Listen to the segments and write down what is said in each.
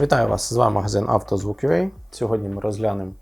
Вітаю вас! З вами магазин «Автозвук.UA». Сьогодні ми розглянемо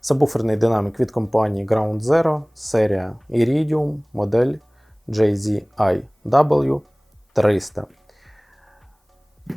сабвуферний динамік від компанії Ground Zero, серія Iridium, модель JZI-W300.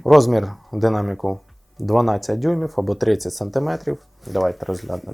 Розмір динаміку 12 дюймів або 30 см. Давайте розглянемо,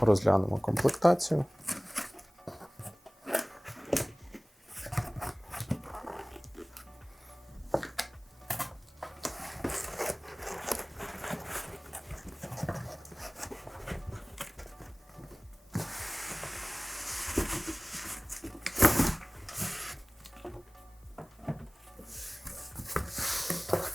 розглянемо комплектацію.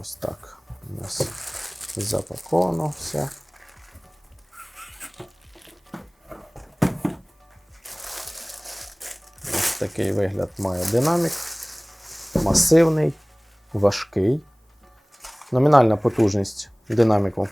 Ось так у нас запаковано все. Ось такий вигляд має динамік. Масивний, важкий. Номінальна потужність динаміку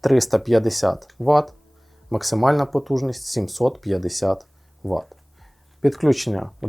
350 Вт, максимальна потужність 750 Вт. Підключення у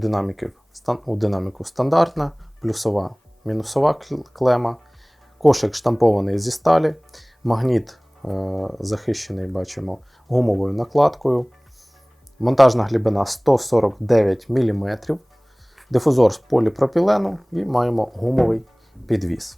у динаміку стандартна, плюсова, мінусова клема, кошик штампований зі сталі, магніт е, захищений, бачимо, гумовою накладкою, монтажна глибина 149 мм, дифузор з поліпропілену. І маємо гумовий підвіс.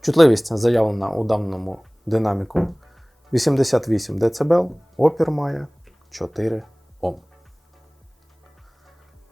Чутливість заявлена у даному динаміку 88 дБ, опір має 4 Ом.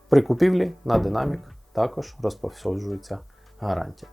При купівлі на динамік також розповсюджується гарантія.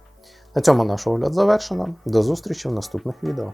На цьому наш огляд завершено. До зустрічі в наступних відео.